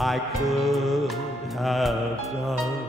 I could have done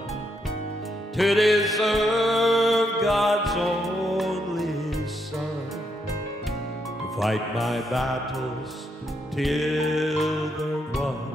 to deserve God's only Son to fight my battles till they're won.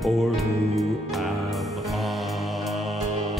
For who am I?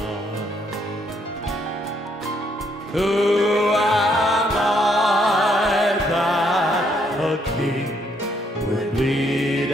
Who am I that a king would bleed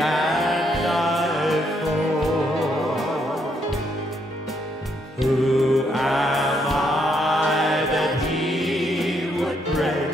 Who am I that he would pray?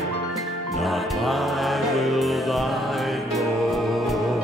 Not my will, thine, Lord.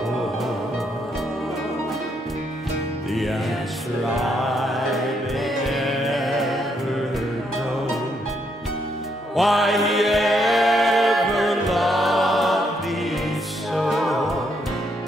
The answer I may never know. Why he ever loved me so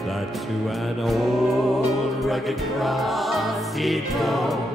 that to an old rugged cross he'd go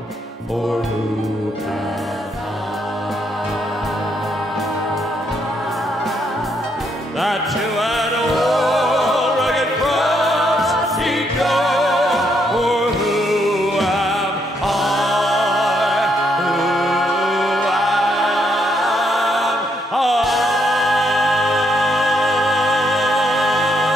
for who? That you